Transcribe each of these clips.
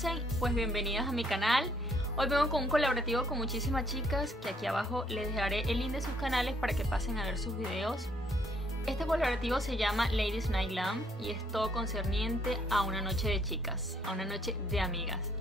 conocen, pues bienvenidas a mi canal. Hoy vengo con un colaborativo con muchísimas chicas que aquí abajo les dejaré el link de sus canales para que pasen a ver sus videos. Este colaborativo se llama Ladies Night Glam y es todo concerniente a una noche de chicas, a una noche de amigas.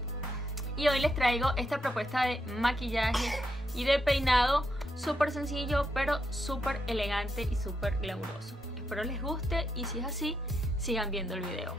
Y hoy les traigo esta propuesta de maquillaje y de peinado súper sencillo pero súper elegante y súper glamuroso. Espero les guste y si es así, sigan viendo el video.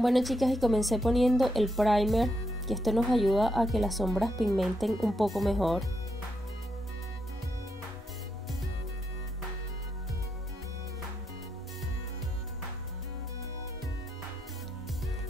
Bueno chicas y comencé poniendo el primer que esto nos ayuda a que las sombras pigmenten un poco mejor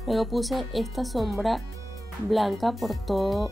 Luego puse esta sombra blanca por todo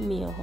mi ojo.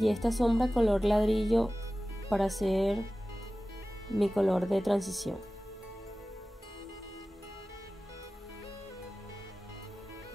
Y esta sombra color ladrillo para hacer mi color de transición.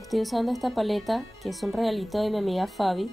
Estoy usando esta paleta que es un regalito de mi amiga Fabi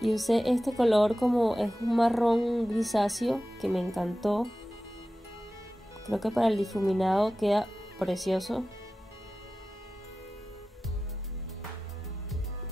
y usé este color como es un marrón grisáceo que me encantó. Creo que para el difuminado queda precioso.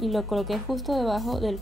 Y lo coloqué justo debajo de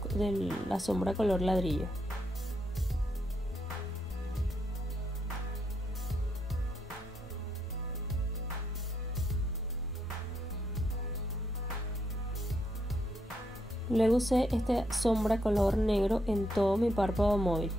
la sombra color ladrillo Luego usé esta sombra color negro en todo mi párpado móvil.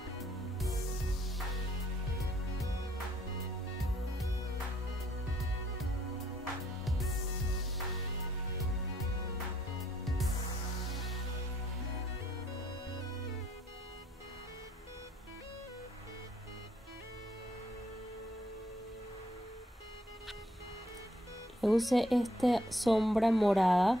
Usé esta sombra morada.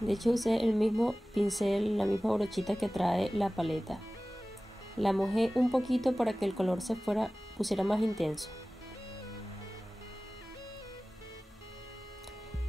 De hecho usé el mismo pincel la misma brochita que trae la paleta. La mojé un poquito para que el color se fuera pusiera más intenso.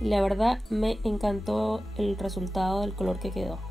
La verdad me encantó el resultado del color que quedó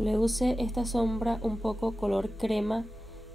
Usé esta sombra un poco color crema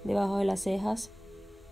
debajo de las cejas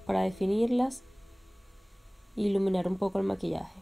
para definirlas e iluminar un poco el maquillaje.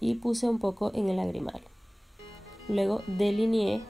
Y puse un poco en el lagrimal. Luego delineé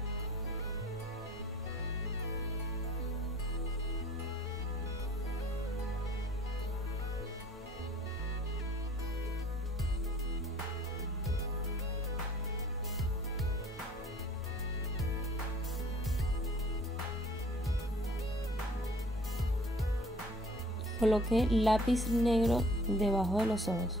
coloqué lápiz negro debajo de los ojos.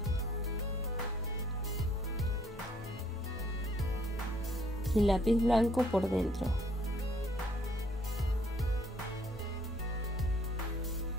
Y lápiz blanco por dentro.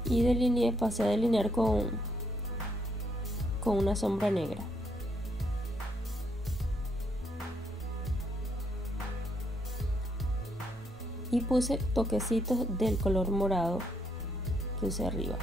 Y delineé, pasé a delinear con, con una sombra negra. Y puse toquecitos del color morado que usé arriba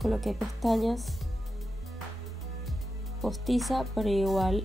coloqué pestañas postiza pero igual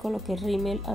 coloqué rímel a,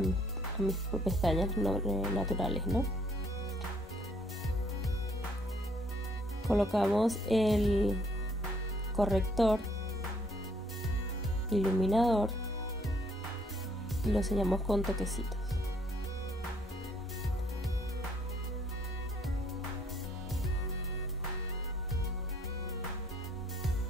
mis pestañas eh, naturales ¿no? colocamos el corrector iluminador y lo sellamos con toquecitos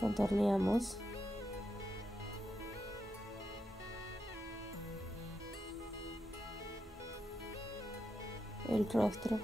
contorneamos. El rostro.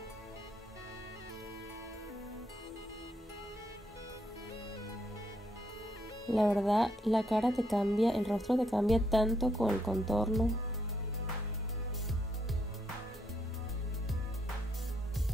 La verdad la cara te cambia el rostro te cambia tanto con el contorno.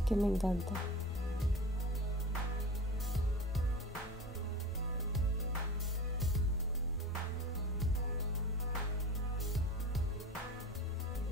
Que me encanta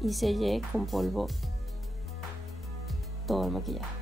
y sellé con polvo todo el maquillaje.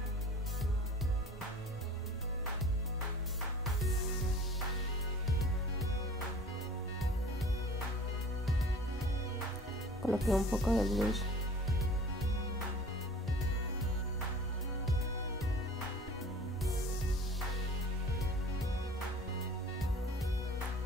Coloqué un poco de blush.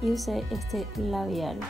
Y usé este labial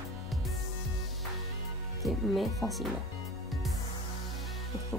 que me fascina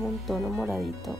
un tono moradito.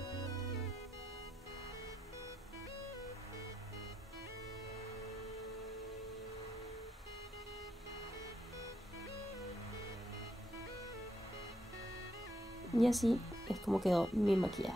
Y así es como quedó mi maquillaje.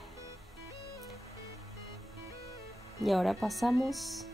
Y ahora pasamos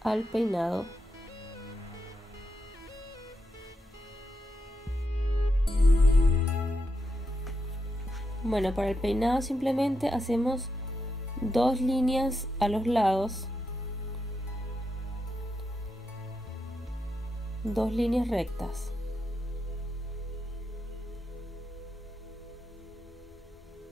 al peinado Bueno, para el peinado simplemente hacemos dos líneas a los lados. Dos líneas rectas.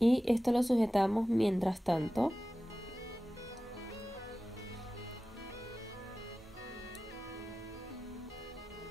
Y esto lo sujetamos mientras tanto.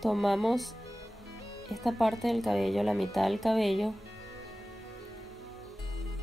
Tomamos esta parte del cabello, la mitad del cabello,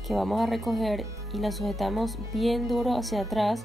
que vamos a recoger y la sujetamos bien duro hacia atrás,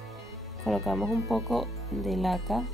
colocamos un poco de laca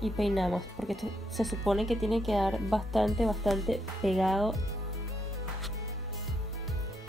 y peinamos, porque esto se supone que tiene que dar bastante, bastante pegado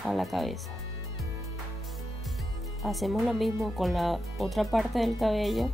a la cabeza. Hacemos lo mismo con la otra parte del cabello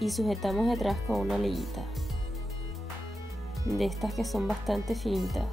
y sujetamos detrás con una liguita de estas que son bastante finitas.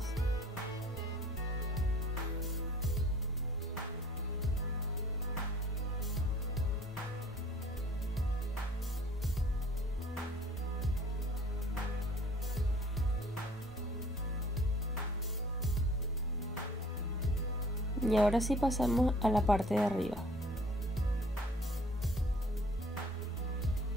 Y ahora sí pasamos a la parte de arriba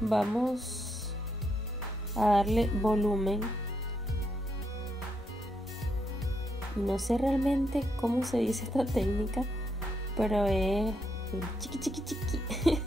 vamos a darle volumen. No sé realmente cómo se dice esta técnica pero es chiqui chiqui chiqui.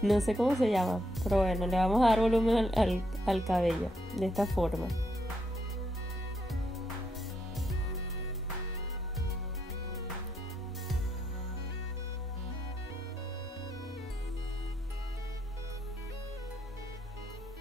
No sé cómo se llama pero bueno le vamos a dar volumen al, al cabello de esta forma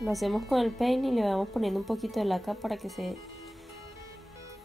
Lo hacemos con el peine y le vamos poniendo un poquito de laca para que se,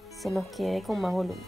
se nos quede con más volumen.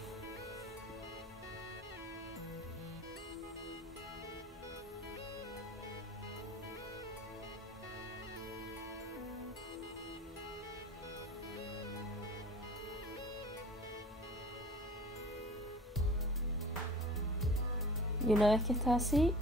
Y una vez que está así,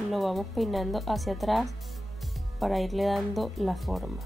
lo vamos peinando hacia atrás para irle dando la forma.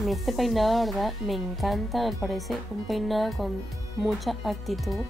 A mí este peinado, verdad, me encanta, me parece un peinado con mucha actitud.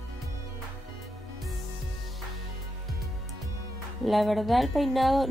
La verdad el peinado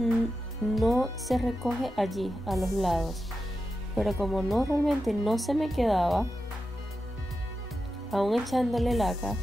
no se recoge allí a los lados pero como no realmente no se me quedaba aún echándole laca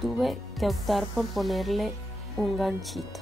tuve que optar por ponerle un ganchito.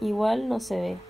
Igual no se ve.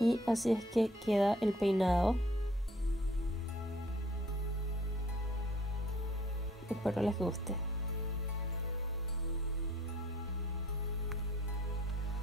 y así es que queda el peinado. Espero les guste.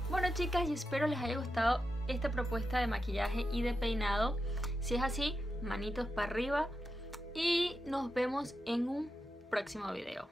Bueno chicas yo espero les haya gustado esta propuesta de maquillaje y de peinado. Si es así manitos para arriba. Y nos vemos en un próximo video.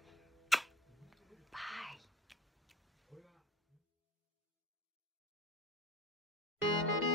Bye.